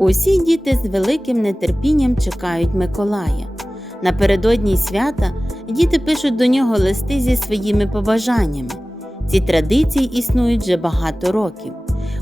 Усі діти з великим нетерпінням чекають Миколая. Напередодні свята діти пишуть до нього листи зі своїми побажаннями. Ці традиції існують вже багато років.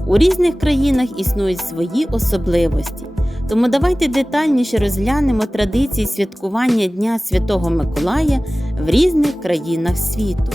У різних країнах існують свої особливості. Тому давайте детальніше розглянемо традиції святкування Дня Святого Миколая в різних країнах світу.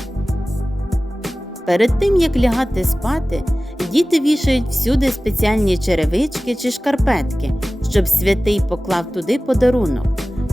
Перед тим як лягати спати, діти вішають всюди спеціальні черевички чи шкарпетки, щоб святий поклав туди подарунок.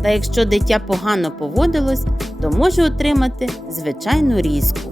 Та якщо дитя погано поводилось, то може отримати звичайну різку.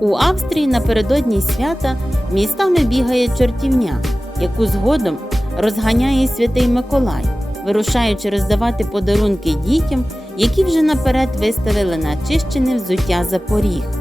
У Австрії напередодні свята містами бігає чортівня, яку згодом розганяє святий Миколай, вирушаючи роздавати подарунки дітям, які вже наперед виставили на чищене взуття за поріг.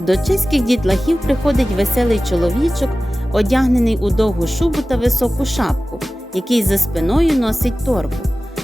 До чеських дітлахів приходить веселий чоловічок, одягнений у довгу шубу та високу шапку, який за спиною носить торбу.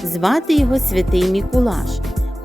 Звати його святий Мікулаш.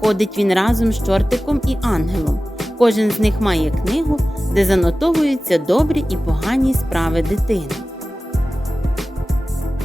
Ходить він разом з чортиком і ангелом. Кожен з них має книгу, де занотовуються добрі і погані справи дитини.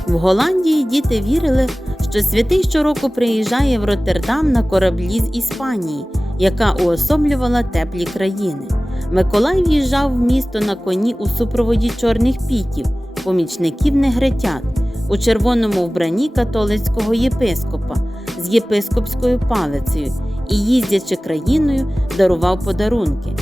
В Голландії діти вірили, що святий щороку приїжджає в Роттердам на кораблі з Іспанії, яка уособлювала теплі країни. Миколай в'їжджав в місто на коні у супроводі чорних пітів, помічників негритят, у червоному вбранні католицького єпископа з єпископською палицею і, їздячи країною, дарував подарунки.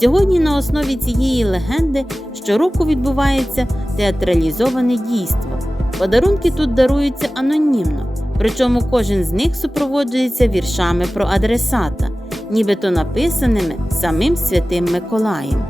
Сьогодні на основі цієї легенди щороку відбувається театралізоване дійство. Подарунки тут даруються анонімно, причому кожен з них супроводжується віршами про адресата, нібито написаними самим святим Миколаєм.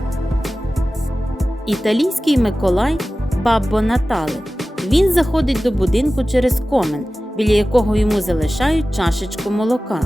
Італійський Миколай Баббо Натале. Він заходить до будинку через комен, біля якого йому залишають чашечку молока.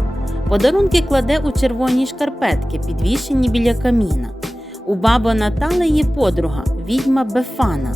Подарунки кладе у червоні шкарпетки, підвішені біля каміна. У баба Натали є подруга, відьма Бефана.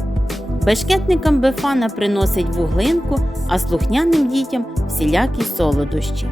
Бешкетникам Бефана приносить вуглинку, а слухняним дітям всілякі солодощі.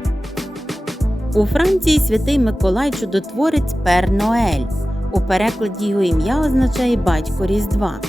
У Франції святий Миколай чудотворець Пер Ноель. У перекладі його ім'я означає батько Різдва.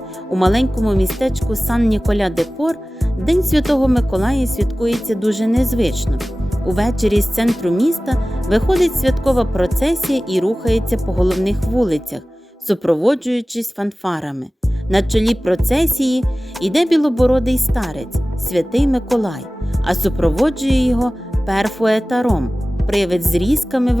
У маленькому містечку Сан Ніколя де Пор День Святого Миколая святкується дуже незвично. Увечері з центру міста виходить святкова процесія і рухається по головних вулицях, супроводжуючись фанфарами. На чолі процесії йде білобородий старець, святий Миколай, а супроводжує його перфуетаром, привид з різками в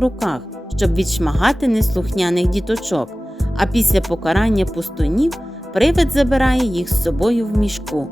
руках, щоб відшмагати неслухняних діточок. А після покарання пустунів привид забирає їх з собою в мішку.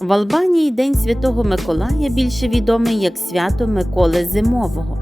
В Албанії День Святого Миколая більше відомий як свято Миколи Зимового.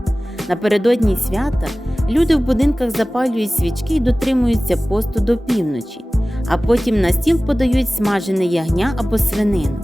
Напередодні свята люди в будинках запалюють свічки і дотримуються посту до півночі, а потім на стіл подають смажене ягня або свинину.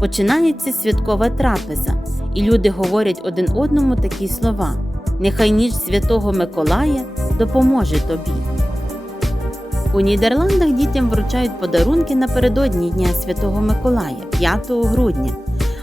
Починається святкова трапеза, і люди говорять один одному такі слова: Нехай ніч Святого Миколая допоможе тобі. У Нідерландах дітям вручають подарунки напередодні Дня Святого Миколая 5 грудня,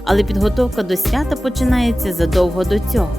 але підготовка до свята починається задовго до цього.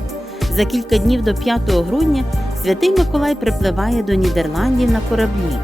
За кілька днів до 5 грудня святий Миколай припливає до Нідерландів на кораблі.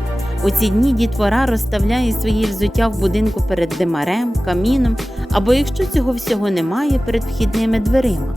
У ці дні дітвора розставляє свої взуття в будинку перед димарем, каміном або, якщо цього всього немає, перед вхідними дверима.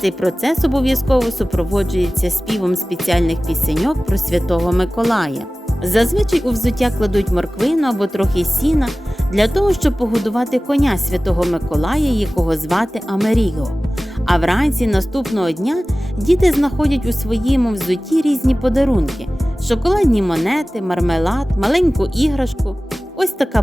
Цей процес обов'язково супроводжується співом спеціальних пісеньок про святого Миколая. Зазвичай у взуття кладуть морквину або трохи сіна для того, щоб погодувати коня святого Миколая, якого звати Амеріго. А вранці наступного дня діти знаходять у своєму взутті різні подарунки: шоколадні монети, мармелад, маленьку іграшку. Ось така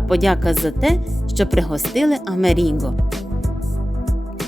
подяка за те, що пригостили Амеріго.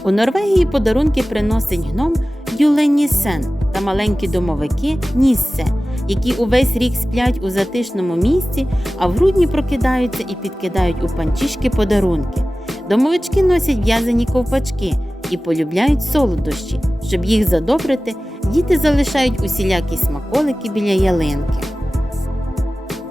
У Норвегії подарунки приносить гном Юленісен та маленькі домовики Ніссе, які увесь рік сплять у затишному місці, а в грудні прокидаються і підкидають у панчішки подарунки. Домовички носять в'язані ковпачки і полюбляють солодощі. Щоб їх задобрити, діти залишають усілякі смаколики біля ялинки.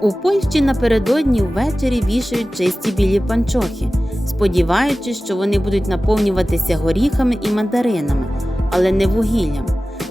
У Польщі напередодні ввечері вішають чисті білі панчохи, сподіваючись, що вони будуть наповнюватися горіхами і мандаринами, але не вугіллям.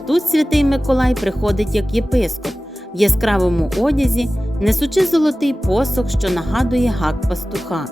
Тут святий Миколай приходить як єпископ, в яскравому одязі, несучи золотий посох, що нагадує гак пастуха.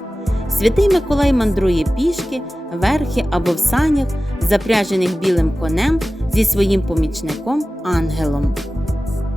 Святий Миколай мандрує пішки, верхи або в санях, запряжених білим конем зі своїм помічником ангелом.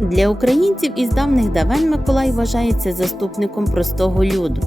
Для українців із давних давен Миколай вважається заступником простого люду.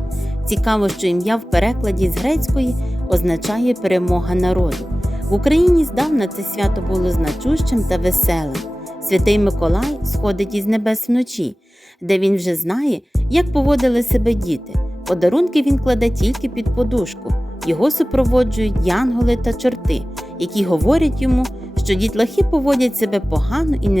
Цікаво, що ім'я в перекладі з грецької означає перемога народу. В Україні здавна це свято було значущим та веселим. Святий Миколай сходить із небес вночі, де він вже знає, як поводили себе діти. Подарунки він кладе тільки під подушку. Його супроводжують янголи та чорти, які говорять йому, що дітлахи поводять себе погано і не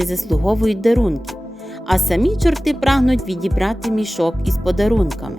заслуговують дарунків. А самі чорти прагнуть відібрати мішок із подарунками.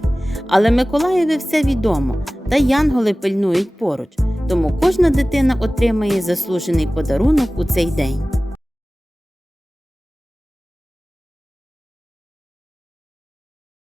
Але Миколаєві все відомо, та янголи пильнують поруч, тому кожна дитина отримає заслужений подарунок у цей день.